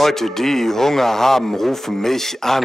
Leute, die Hunger haben, rufen mich an.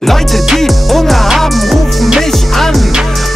Leute, die Hunger haben, rufen mich an.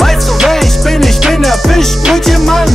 Weißt du, wer ich bin? Ich bin der Fischbrötchenmann.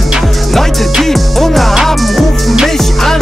Leute, die Hunger haben, rufen mich an.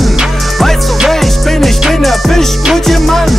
Weißt du, wer ich bin? Ich bin der Fischbrötchenmann.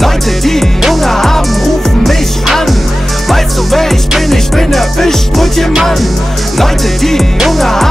Leute, die Hunger haben, rufen mich an. Weißt du, wer ich bin? Ich bin der Fischbrötchenmann. Leute, die Hunger haben,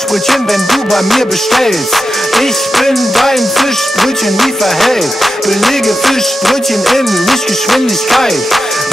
Fischbrötchen, wenn du bei mir bestellst. Ich bin dein Fischbrötchen-Lieferheld. Belege Fischbrötchen in Lichtgeschwindigkeit.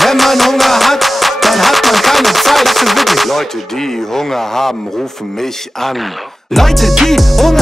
Wenn man Hunger hat, dann hat man keine Zeit. Ist wirklich Leute, die Hunger haben, rufen mich an. Leute, die Hunger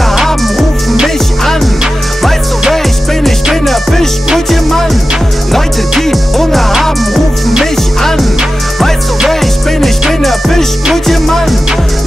Fischbrötchenmann.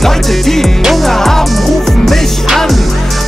Leute, die Hunger haben, rufen mich an.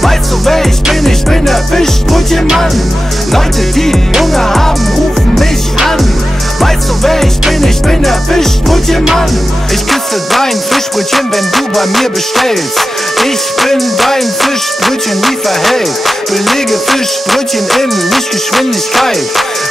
Weißt du, wer ich bin? Ich bin der Fischbrötchenmann. Leute, die Hunger haben, rufen mich an. Weißt du, wer ich bin? Ich bin der Fischbrötchenmann. Ich küsse dein Fischbrötchen, wenn du bei mir bestellst. Ich bin dein Fischbrötchen-Lieferheld. Belege Fischbrötchen in Lichtgeschwindigkeit.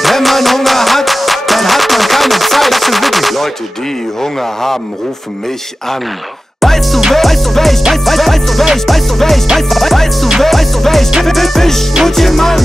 Wenn man Hunger hat, dann hat man keine Zeit. Ist wirklich Leute, die Hunger haben, rufen mich an. Weißt du wer, weißt du wer ich, weißt, weißt, weißt du wer ich, weißt du wer ich, weißt, weißt, du wer, weißt du wer ich, bin, bin, Fischbrötchenmann.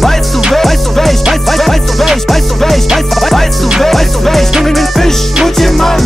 Weißt du wer, weißt du wer ich, weißt, weißt, weißt du wer ich, weißt du wer ich, weißt, weißt du wer, weißt du wer ich, bin, bin, bin Fischbrötchenmann.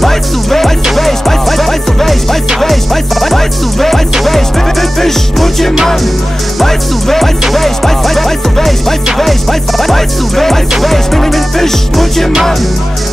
Weißt du wer, weißt du wer ich, weißt, weißt, weißt du wer ich, weißt du wer ich, weißt, weißt du wer, weißt du wer ich, bin, bin, bin Fischbrötchenmann. Weißt du wer, weißt du wer ich, weißt, weißt, weißt du wer ich, weißt du wer ich, weißt, weißt du wer, weißt du wer ich, bin, pünktlich Mann.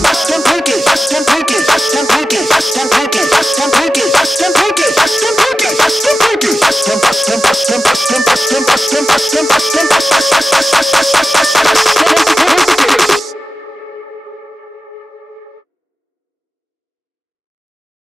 Was denn pünktlich? Was denn pünktlich? Was denn pünktlich? Was denn pünktlich? Was denn pünktlich?